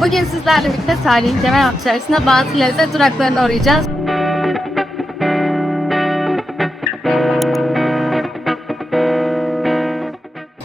Bugün sizlerle birlikte tarihin Kemeraltı içerisinde bazı lezzet duraklarına uğrayacağız.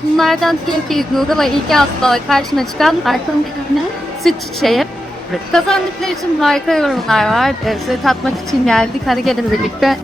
Bunlardan ilki Google ve ilk hafta karşıma çıkan Arkın ürünü süt çiçeği. Kazandıkları için harika yorumlar var. Ee, Size tatmak için geldik. Hadi gelin birlikte.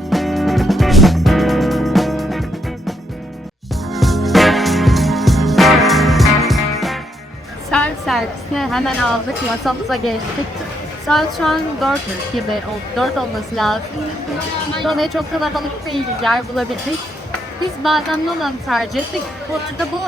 Hemen aldık. Masamıza geçtik. Saat şu an 4 gibi, 4 olması lazım. Dolayı çok kalabalık değil yer bulabildik. Biz bazen olanı tercih ettik. Bu arada bu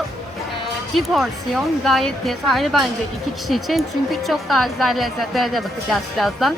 bir porsiyon gayet yeterli bence iki kişi için. Çünkü çok daha güzel lezzetlere de bakacağız birazdan.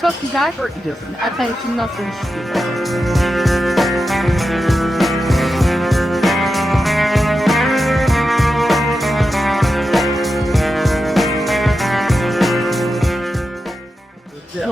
Çok güzel. Aperitif nasılmış?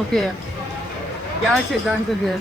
Çok iyi. Gerçekten çok iyi.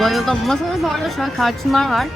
Bayıldım. Masada bu arada şu an tarçınlar var.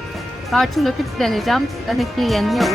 Tarçın döküp deneyeceğim. Demek ki yeniliyor.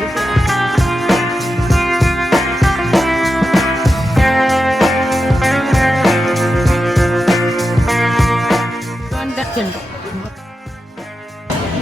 Öndekim.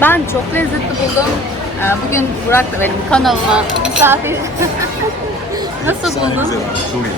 Ben çok lezzetli buldum. Ee, Bugün Burak da benim kanalıma misafir. Nasıl buldun? güzel, çok iyi.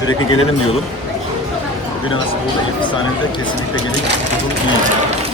Sürekli gelelim diyordum. Bugün nasıl oldu efsanede kesinlikle gelin. Çok iyi.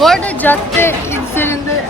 Bu arada cadde üzerinde...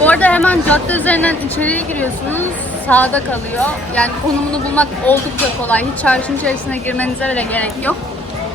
Bu arada hemen cadde üzerinden içeriye giriyorsunuz. Sağda kalıyor. Yani konumunu bulmak oldukça kolay. Hiç çarşının içerisine girmenize bile gerek yok.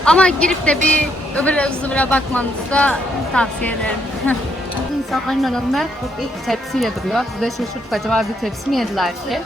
Ama girip de bir ıvıra zıvıra bakmanızı da tavsiye ederim. İnsanların önünde bir tepsiyle duruyor. Size şaşırtıp acaba bir tepsi mi yediler ki?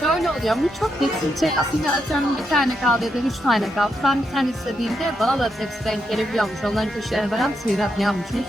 Şöyle oluyor, bu çok geçici. Aslında atıyorum bir tane kaldı ya da üç tane kaldı. Ben bir tane istediğimde bana da tepsi denk gelebiliyormuş. Onların köşelerine veren sıyrak yanmışmış.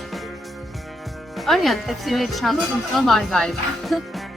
Öyle tepsiyle insan var galiba.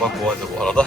Sabah bu halde bu arada.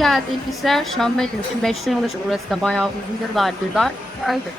Geldiğim işler Şambeli için 5 yıldır burası da bayağı uzun yıllardır var.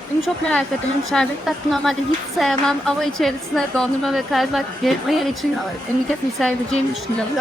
Benim çok merak ediyorum. Şerbet tatlı normalde hiç sevmem ama içerisine dondurma ve kaymak girmeyen için eminim seveceğimi düşünüyorum.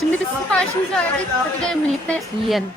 Şimdi biz siparişimizi verdik. Hadi gelin birlikte yiyelim.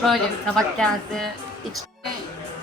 Şöyle bir tabak geldi. İçine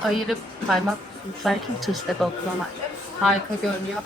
ayırıp kaymak belki çeşitli dokunamak. Harika görünüyor.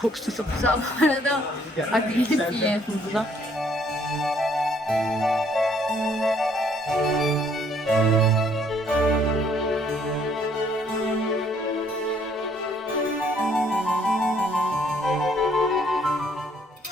Kokusu çok güzel bu arada. Hadi gidip yiyelim hızlı.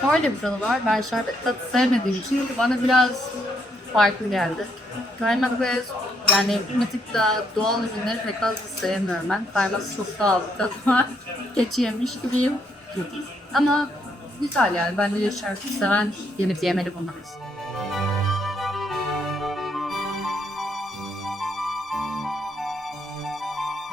Şöyle bir tadı var. Ben şerbet tadı sevmediğim için bana biraz farklı geldi. Kaymak ve yani bir tık da doğal ürünleri pek fazla sevmiyorum ben. Kaymak çok bir tadı var. Keçi yemiş gibiyim. Ama güzel yani. Ben de şerbet seven yenip yemeli bunlar.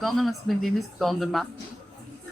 Dondurması bildiğimiz dondurma.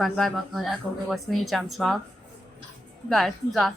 Ben galiba yuvasını yiyeceğim şu an. Gayet güzel.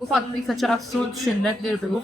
Ufak bir kaçarak su düşünülebilirdi bu.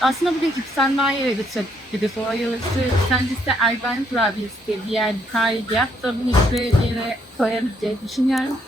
Aslında bu bir sen daha yere gidecek gibi soruyorsun. Sen işte Erben kurabiyesi bir yer kayacak. Tabii işte yere koyabileceği düşünüyorum.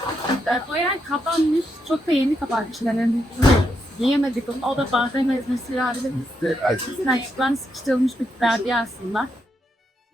O yer kapanmış. Çok da yeni kapanmış. Yani Yiyemedik ama o da bazen ezmesi yardım Sınaçtan sıkıştırılmış bir terbiye aslında.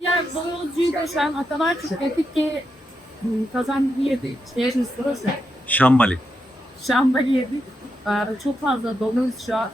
Yani bu yolcuyu da şu an o kadar çok etik ki kazan yedik. Şehrin sırası. Şambali. Şamba yedik. Ee, Çok fazla doluyuz şu an.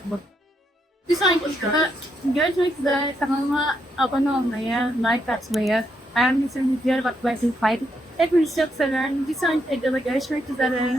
Bir sonraki videoda görüşmek üzere. Kanalıma abone olmayı, like atmayı, beğendiyseniz videoya bakmayı unutmayın. Hepinizi çok seviyorum. Bir sonraki videoda görüşmek üzere.